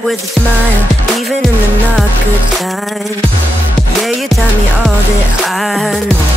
up with a smile, even in the not good times. Yeah, you taught me all that I know.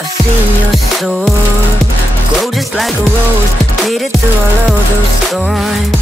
I've seen your soul grow just like a rose, made it through all of those storms.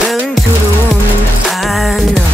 Girl, into the woman I know.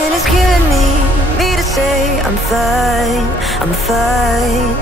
And it's killing me, me to say I'm fine, I'm fine.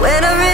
When I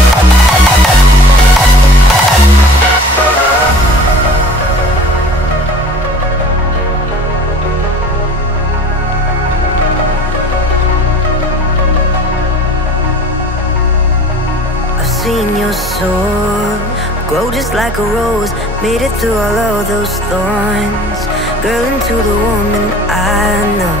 like a rose, made it through all of those thorns. Girl, into the woman I know.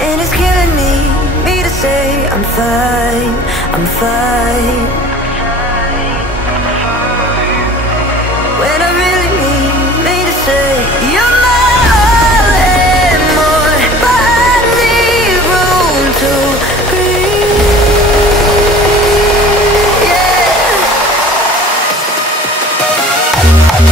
And it's killing me, me to say I'm fine, I'm fine.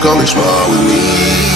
Come explore with me.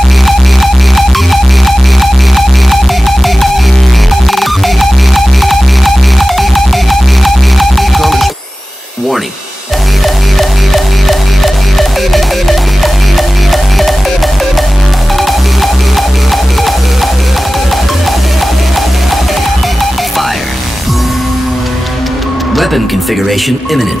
Weapon configuration imminent.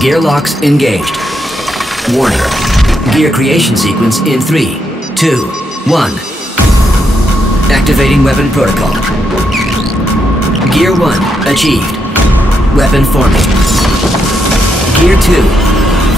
Gear locks engaged. Warning. Gear creation sequence in 3, 2, 1. Activating weapon protocol. Gear 1 achieved. Weapon forming. Gear 2.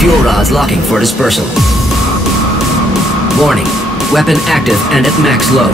Fuel rods locking for dispersal. Warning. Weapon active and at max load.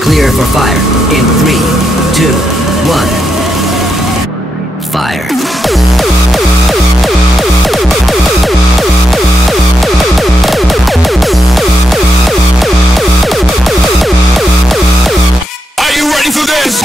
Clear for fire in 3, 2, 1. Fire. Are you ready for this?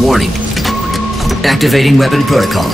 Warning. Activating weapon protocol.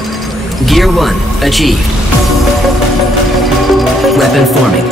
Gear 1 achieved. Weapon forming.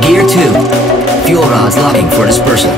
Gear 2. Fuel rods locking for dispersal.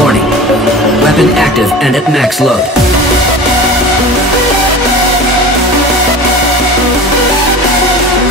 Warning. Weapon active and at max load.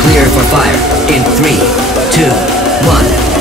Clear for fire in 3, 2, 1.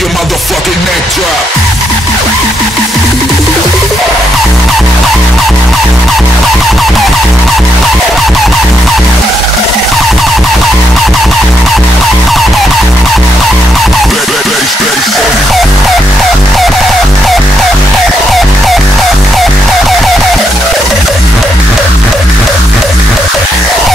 Your motherfucking neck drop.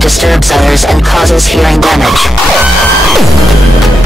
Disturbs others and causes hearing damage.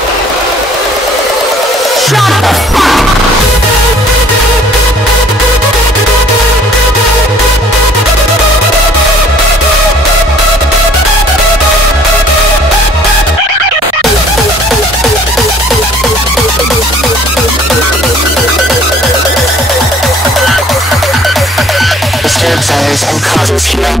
Causes hearing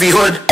every hood.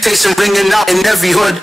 Reputation ringing out in every hood.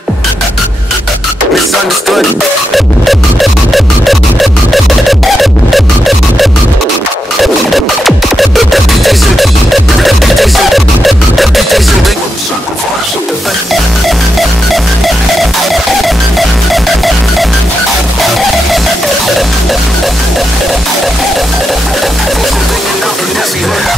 Misunderstood.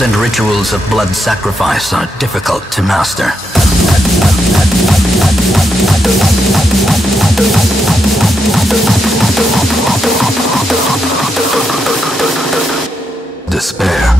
And rituals of blood sacrifice are difficult to master. Despair.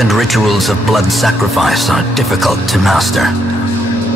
And rituals of blood sacrifice are difficult to master.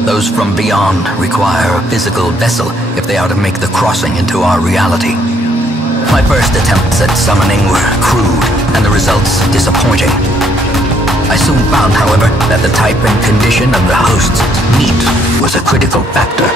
Those from beyond require a physical vessel if they are to make the crossing into our reality. My first attempts at summoning were crude, and the results disappointing. I soon found, however, that the type and condition of the host's meat was a critical factor.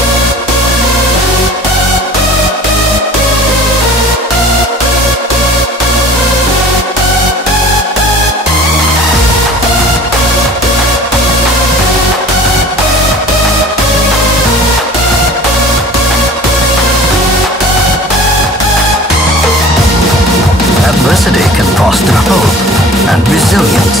And resilience.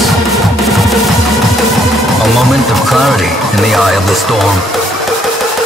A moment of clarity in the eye of the storm.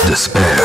Despair.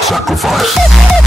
Sacrifice.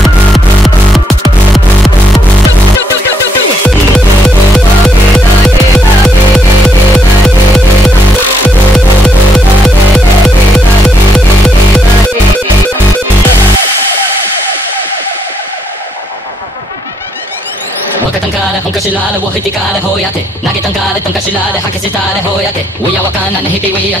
Wakana nehiti wiya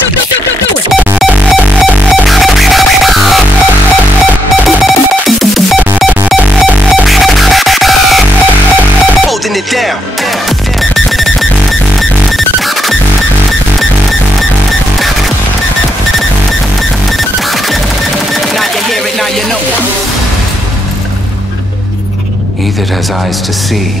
That has eyes to see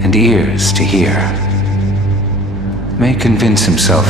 and ears to hear may convince himself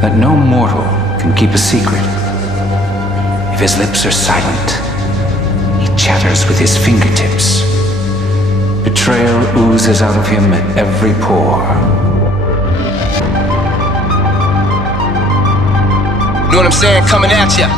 that no mortal can keep a secret. If his lips are silent, he chatters with his fingertips. Betrayal oozes out of him at every pore. Know what I'm saying? Coming at ya.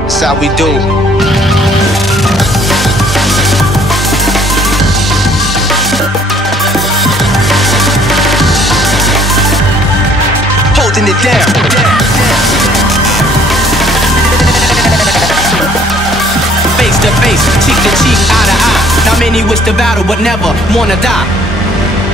That's how we do. Holding it down. Face to face, cheek to cheek, eye to eye. Not many wish to battle, but never wanna die.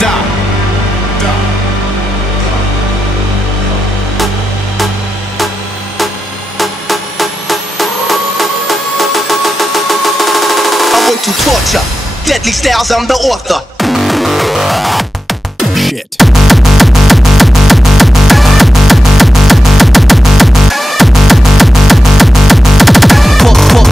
Die. I went to torture. Deadly styles, I'm the author. Shit.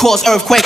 Cause earthquake.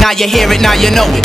Now you hear it, now you know it.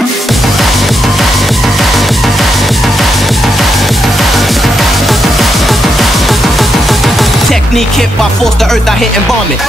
Technique hit by force the earth, I hit and bomb it.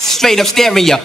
Straight up staring ya.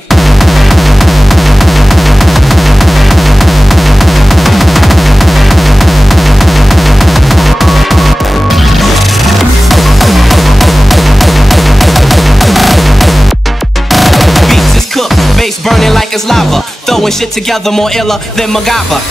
Burning like it's lava. Throwing shit together more iller than MacGyver.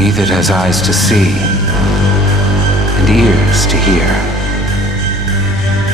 He that has eyes to see and ears to hear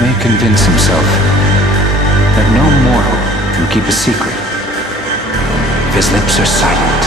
may convince himself that no mortal can keep a secret. If his lips are silent,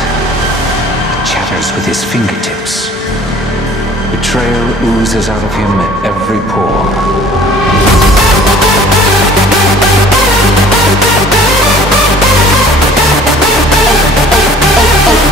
he chatters with his fingertips. Betrayal oozes out of him at every pore.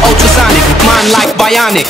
Ultrasonic, mind like bionic.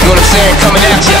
You know what I'm saying? Coming at ya.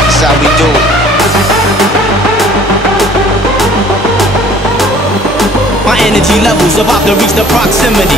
That's how we do it. My energy levels about to reach the proximity.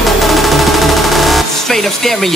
Straight up staring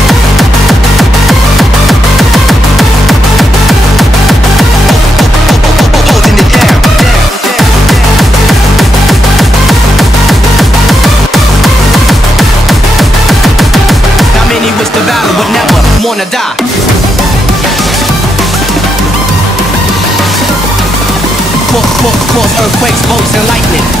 Cause, earthquakes, bolts, and lightning.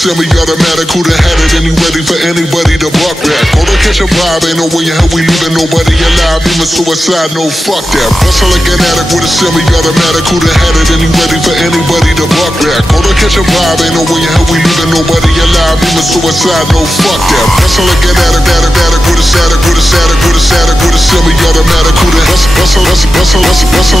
Semi-automatic, done had it any ready for anybody to buck back. Catch a vibe, ain't no way in hell we leaving nobody alive, even suicide, no fuck that. Bustle like an addict with a semi-automatic, who done had it any ready for anybody to buck back. Hold on, catch a vibe, ain't no way in hell we leaving nobody alive, even suicide, no fuck that. Bustle like an addict, addict, addict with a static, with a static, with a static, with a semi-automatic, who done bustle, bustle, bustle, bustle, bustle,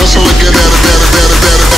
bustle, like an addict, addict, addict, addict.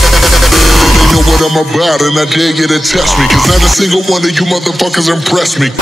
They know what I'm about, and I dare you to test me, cause not a single one of you motherfuckers impress me.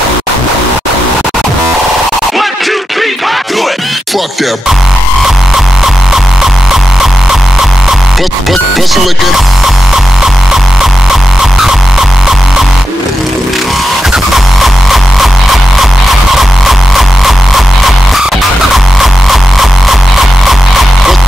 Fuck that. Bust, bustle again.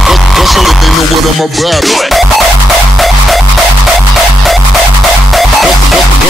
Bust, bustle it, they know what I'm about. Do it. Bust, bust,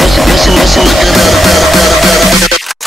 Listen, listen, listen.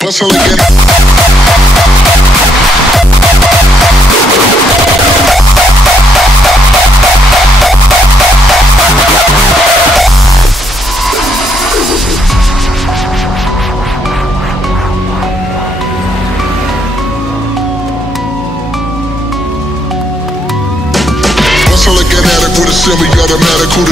Listen again.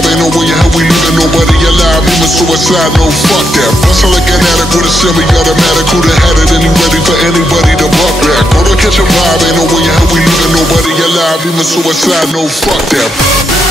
job, ain't no way in hell we living, nobody alive, even suicide, no fuck that. Bustin' like an addict with a semi-automatic, who'd have had it, and ready for anybody to buck back? Go to catch a vibe, ain't no way in hell we living, nobody alive, even suicide, no fuck that.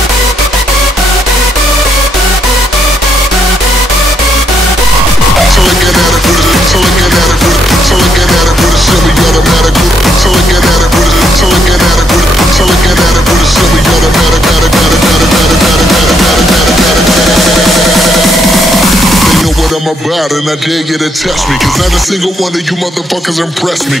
about and I dare you to test me. Cause not a single one of you motherfuckers impressed me.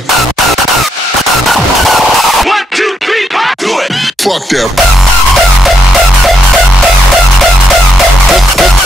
One, two, three, pop, do it! Fuck them.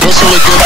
Hustle again.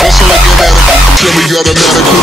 Hustle again at it. Tell me automatically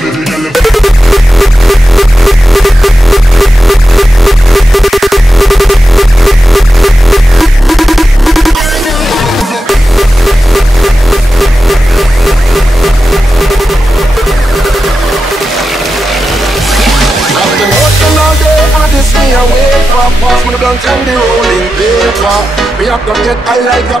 I like a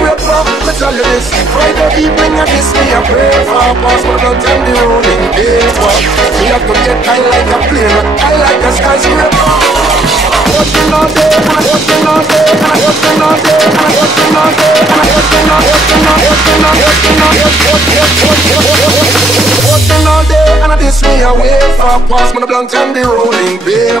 far past, man, the blank and be rolling. Babe,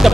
Tá,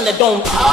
né, don't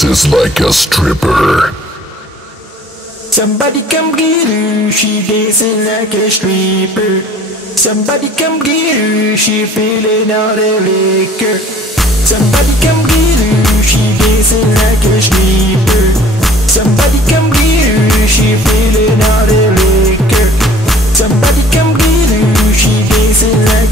dances like a stripper. Somebody come get her, she dancing like a stripper. Somebody come get her, she feeling all the liquor. Somebody come get her, she dancing like a stripper.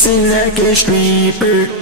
sexy like a stripper.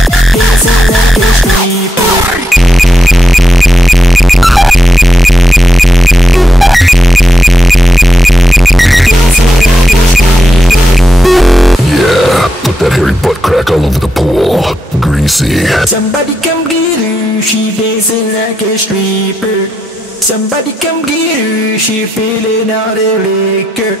she feeling out of liquor.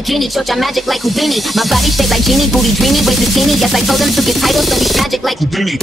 a genie, show your magic like Houdini. My body shaped like genie, booty dreamy, waist is teeny. Yes, I told him to get title, so he's magic like Houdini.